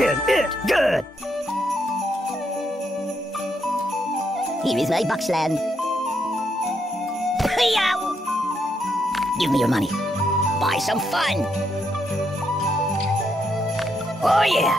Isn't it good? Here is my boxland. Give me your money. Buy some fun. Oh, yeah.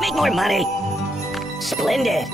Make more money. Splendid.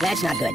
That's not good.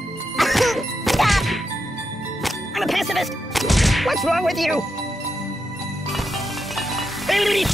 I'm a pacifist. What's wrong with you? I'm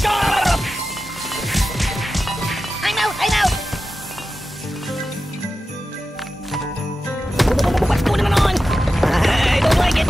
out! I'm out! What's going on? I don't like it.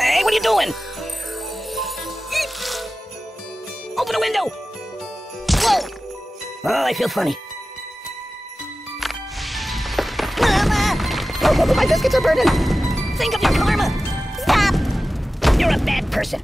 Hey, what are you doing? Open the window! Whoa! Oh, I feel funny. Mama! Oh, my biscuits are burning. Think of your karma. Stop! You're a bad person.